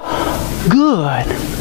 good.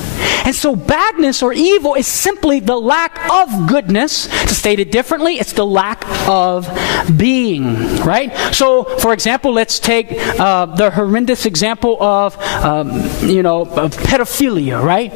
And so, badness or evil is simply the lack of goodness. To state it differently, it's the lack of being, right? So, for example, let's take uh, the horrendous example of, um, you know, of pedophilia, right?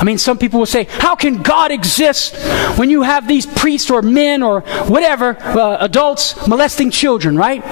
I mean, some people will say, How can God exist when you have these priests or men or whatever, uh, adults molesting children, right?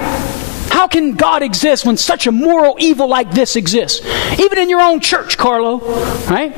How can God exist when such a moral evil like this exists? Even in your own church, Karlo, right?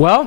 Well,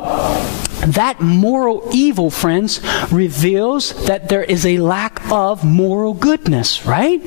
that moral evil, friends, reveals that there is a lack of moral goodness, right?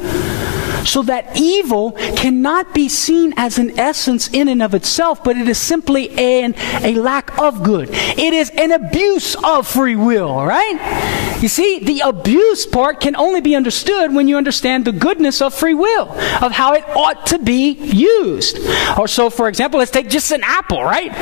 So that evil cannot be seen as an essence in and of itself, but it is simply an, a lack of good. It is an abuse of free will, right? You see, the abuse part can only be understood when you understand the goodness of free will, of how it ought to be used. Or so, for example, let's take just an apple, right?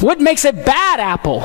What makes a bad apple?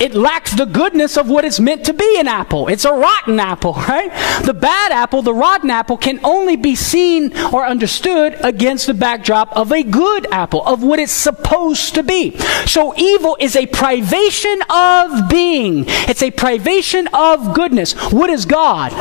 It lacks the goodness of what it's meant to be an apple. It's a rotten apple, right? The bad apple, the rotten apple, can only be seen or understood against the backdrop of a good apple, of what it's supposed to be. So evil is a privation of being, it's a privation of goodness. What is God?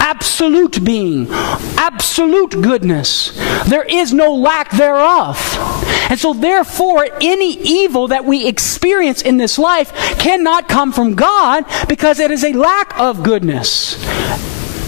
Absolute being, absolute goodness. There is no lack thereof. And so, therefore, any evil that we experience in this life cannot come from God because it is a lack of goodness.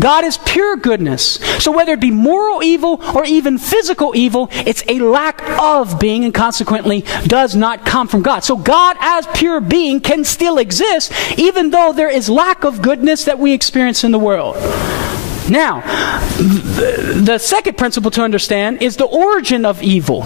God is pure goodness. So whether it be moral evil or even physical evil, it's a lack of being and consequently does not come from God. So God as pure being can still exist even though there is lack of goodness that we experience in the world. Now, the second principle to understand is the origin of evil.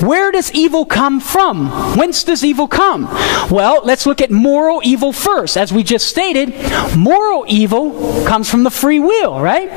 Where does evil come from? Whence does evil come? Well, let's look at moral evil first. As we just stated, moral evil comes from the free will, right?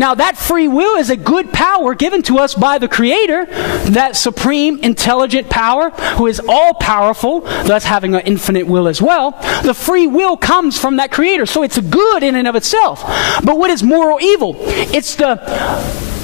Now, that free will is a good power given to us by the Creator, that supreme intelligent power who is all powerful, thus having an infinite will as well. The free will comes from that Creator, so it's a good in and of itself. But what is moral evil? It's the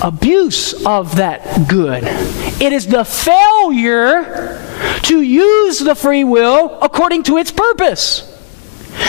abuse of that good. It is the failure to use the free will according to its purpose.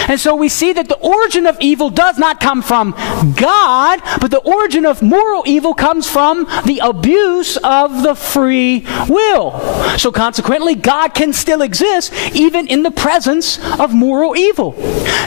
And so we see that the origin of evil does not come from God, but the origin of moral evil comes from the abuse of the free will. So consequently, God can still exist even in the presence of moral evil.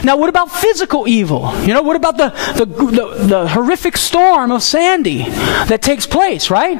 Now, what about physical evil? You know, what about the, the, the, the horrific storm of Sandy that takes place, right?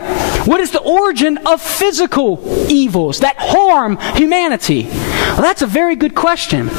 What is the origin of physical evils that harm humanity? Well, that's a very good question.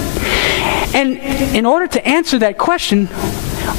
And in order to answer that question,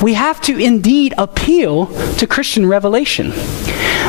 we have to indeed appeal to Christian revelation.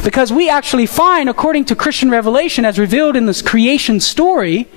Because we actually find, according to Christian revelation, as revealed in this creation story,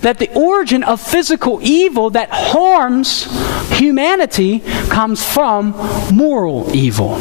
that the origin of physical evil that harms humanity comes from moral evil.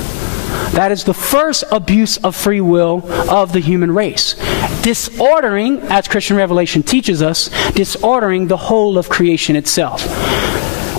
That is the first abuse of free will of the human race. Disordering, as Christian revelation teaches us, disordering the whole of creation itself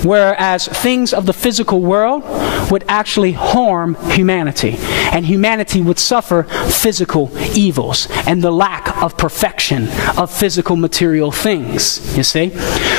whereas things of the physical world would actually harm humanity, and humanity would suffer physical evils and the lack of perfection of physical material things. You see?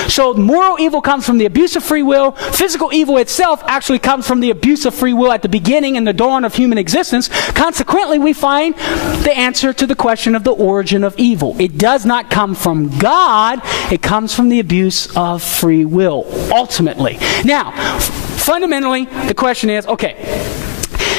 So moral evil comes from the abuse of free will. Physical evil itself actually comes from the abuse of free will at the beginning and the dawn of human existence. Consequently, we find the answer to the question of the origin of evil. It does not come from God, it comes from the abuse of free will, ultimately ultimately. Now, fundamentally, the question is okay,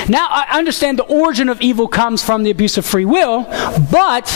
now I understand the origin of evil comes from the abuse of free will, but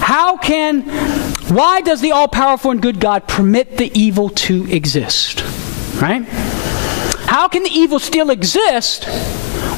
how can, why does the all powerful and good God permit the evil to exist? Right? How can the evil still exist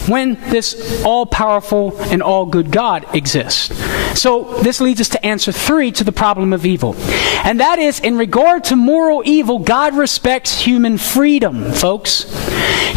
when this all powerful and all good God exists. So this leads us to answer three to the problem of evil. And that is, in regard to moral evil, God respects human freedom, folks.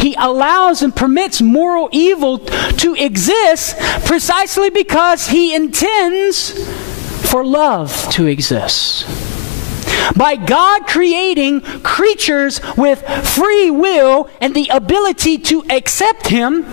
He allows and permits moral evil to exist precisely because He intends for love to exist. By God creating creatures with free will and the ability to accept Him,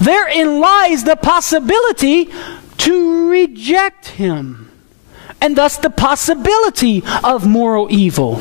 therein lies the possibility to reject Him, and thus the possibility of moral evil.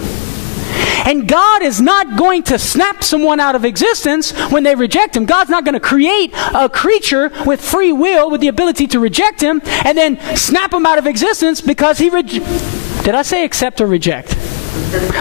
And God is not going to snap someone out of existence when they reject Him. God's not going to create a creature with free will, with the ability to reject Him, and then snap him out of existence because He. Did I say accept or reject?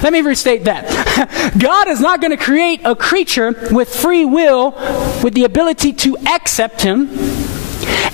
Let me restate that. God is not going to create a creature with free will, with the ability to accept Him,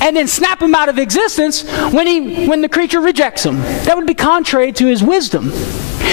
and then snap him out of existence when, he, when the creature rejects him. That would be contrary to his wisdom.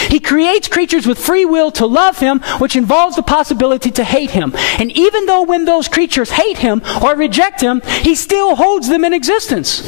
He creates creatures with free will to love him, which involves the possibility to hate him. And even though when those creatures hate him or reject him, he still holds them in existence.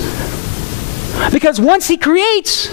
Because once he creates,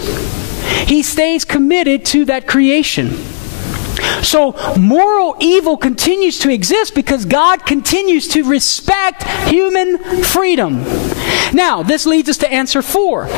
he stays committed to that creation. So moral evil continues to exist because God continues to respect human freedom. Now, this leads us to answer four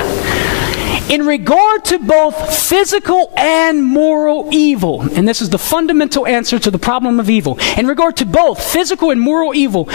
in regard to both physical and moral evil, and this is the fundamental answer to the problem of evil, in regard to both physical and moral evil,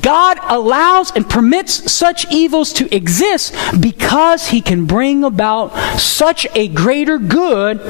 God allows and permits such evils to exist because He can bring about such a greater good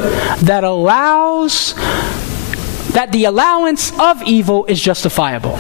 that allows, that the allowance of evil is justifiable.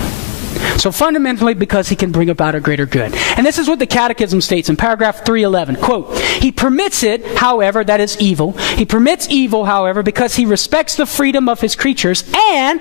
So fundamentally, because he can bring about a greater good. And this is what the Catechism states in paragraph 311. Quote, He permits it, however, that is evil. He permits evil, however, because he respects the freedom of his creatures and,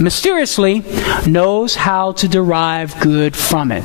mysteriously, knows how to derive good from it.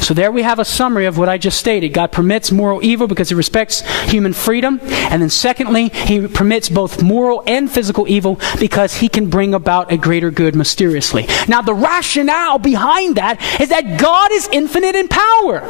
So there we have a summary of what I just stated. God permits moral evil because he respects human freedom. And then secondly, he permits both moral and physical evil because he can bring about a greater good mysteriously. Now the rationale behind that is that God is infinite in power.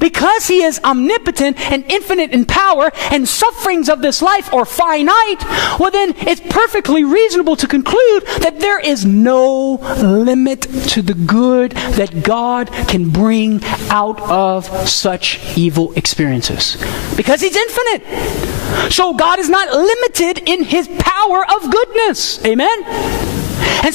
Because he is omnipotent and infinite in power, and sufferings of this life are finite, well, then it's perfectly reasonable to conclude that there is no limit to the good that God can bring out of such evil experiences. Because he's infinite. So God is not limited in his power of goodness. Amen? And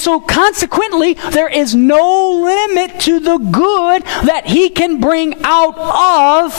so, consequently, there is no limit to the good that he can bring out of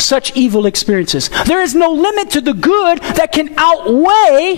such evil experiences. There is no limit to the good that can outweigh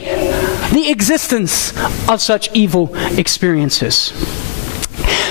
the existence of such evil experiences.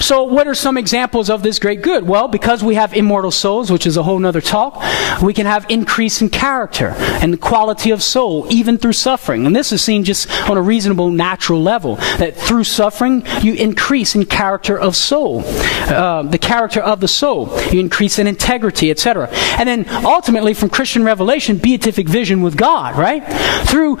So, what are some examples of this great good? Well, because we have immortal souls, which is a whole nother talk, we can have increase in character and quality of soul, even through suffering. And this is seen just on a reasonable, natural level, that through suffering, you increase in character of soul, uh, the character of the soul. You increase in integrity, etc. And then ultimately, from Christian revelation, beatific vision with God, right? Through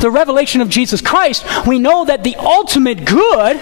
the revelation of Jesus Christ, we know that the ultimate good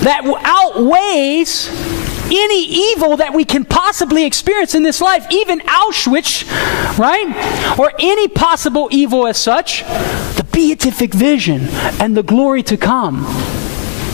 that outweighs any evil that we can possibly experience in this life, even Auschwitz, right? Or any possible evil as such, the beatific vision and the glory to come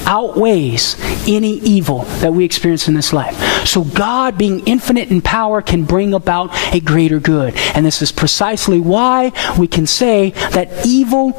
outweighs any evil that we experience in this life. So, God, being infinite in power, can bring about a greater good. And this is precisely why we can say that evil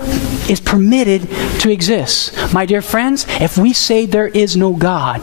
is permitted to exist. My dear friends, if we say there is no God,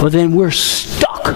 well, then we're stuck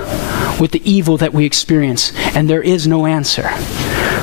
with the evil that we experience, and there is no answer.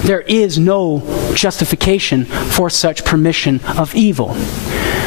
There is no justification for such permission of evil.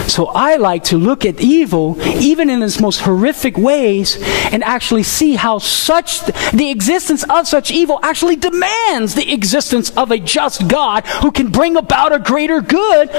So I like to look at evil, even in its most horrific ways, and actually see how such the existence of such evil actually demands the existence of a just God who can bring about a greater good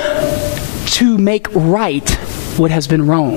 to make right what has been wrong.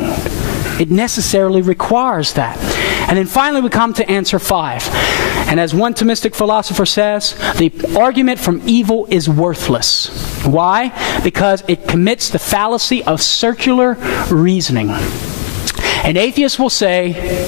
It necessarily requires that. And then finally, we come to answer five. And as one Thomistic philosopher says, the argument from evil is worthless. Why? Because it commits the fallacy of circular reasoning. An atheist will say,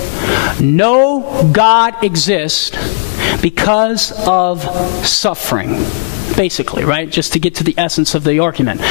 No God exists because of suffering. Basically, right? Just to get to the essence of the argument.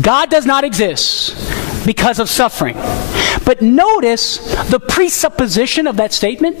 God does not exist because of suffering. But notice the presupposition of that statement.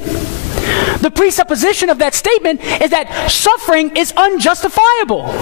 The presupposition of that statement is that suffering is unjustifiable.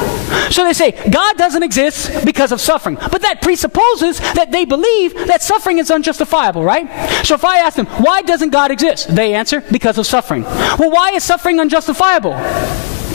So they say God doesn't exist because of suffering. But that presupposes that they believe that suffering is unjustifiable, right? So if I ask them, why doesn't God exist? They answer, because of suffering. Well, why is suffering unjustifiable?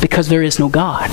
Because there is no God.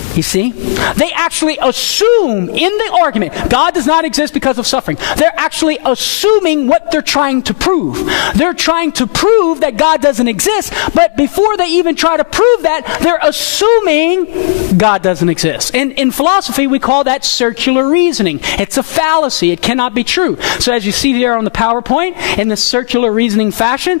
You see? They actually assume in the argument God does not exist because of suffering. They're actually assuming what they're trying to prove. They're trying to prove that God doesn't exist, but before they even try to prove that, they're assuming God doesn't exist. And in philosophy, we call that circular reasoning. It's a fallacy. It cannot be true. So as you see there on the PowerPoint, in the circular reasoning fashion,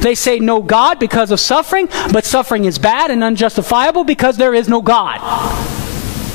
they say no God because of suffering, but suffering is bad and unjustifiable because there is no God.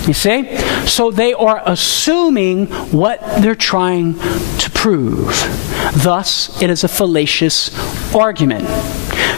You see? So they are assuming what they're trying to prove. Thus, it is a fallacious argument.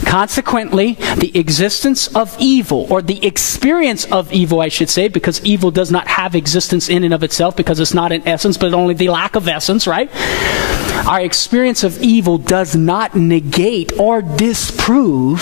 Consequently, the existence of evil, or the experience of evil, I should say, because evil does not have existence in and of itself because it's not an essence, but only the lack of essence, right? Our experience of evil does not negate or disprove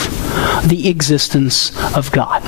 the existence of God.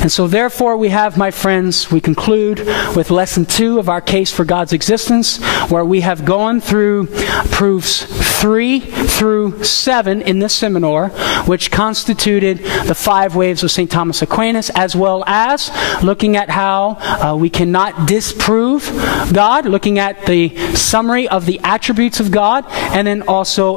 And so, therefore, we have, my friends, we conclude with lesson two of our case for God's existence, where we have gone through proofs three through seven in this seminar, which constituted the five ways of St. Thomas Aquinas, as well as looking at how uh, we cannot disprove God, looking at the summary of the attributes of God, and then also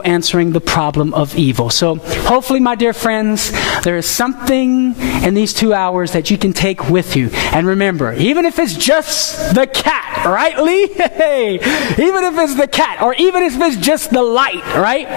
answering the problem of evil. So, hopefully, my dear friends, there is something in these two hours that you can take with you. And remember, even if it's just the cat, right, Lee? Hey, even if it's the cat, or even if it's just the light, right?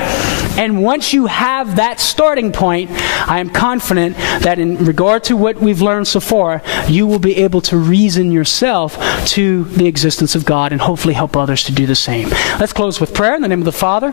And once you have that starting point, I am confident that in regard to what we've learned so far, you will be able to reason yourself to the existence of God and hopefully help others to do the same. Let's close with prayer in the name of the Father,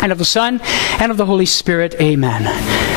and of the Son, and of the Holy Spirit. Amen.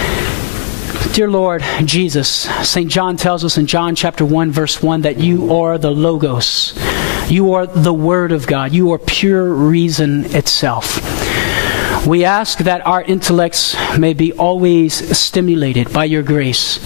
Dear Lord Jesus, St. John tells us in John chapter 1, verse 1, that you are the Logos. You are the Word of God. You are pure reason itself. We ask that our intellects may be always stimulated by your grace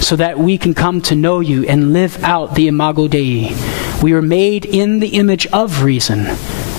so that we can come to know you and live out the Imago Dei. We are made in the image of reason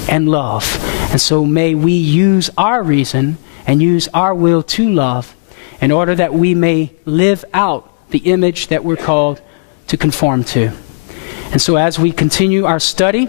and love. And so may we use our reason and use our will to love in order that we may live out the image that we're called to conform to. And so, as we continue our study,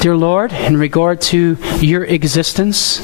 dear Lord, in regard to your existence,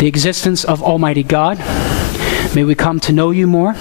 the existence of Almighty God, may we come to know you more,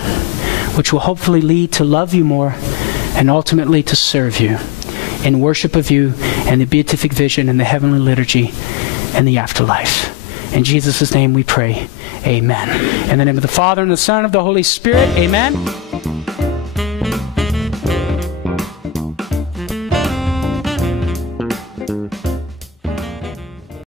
which will hopefully lead to love you more and ultimately to serve you in worship of you and the beatific vision and the heavenly liturgy and the afterlife. In Jesus' name we pray. Amen. In the name of the Father and the Son and of the Holy Spirit, amen.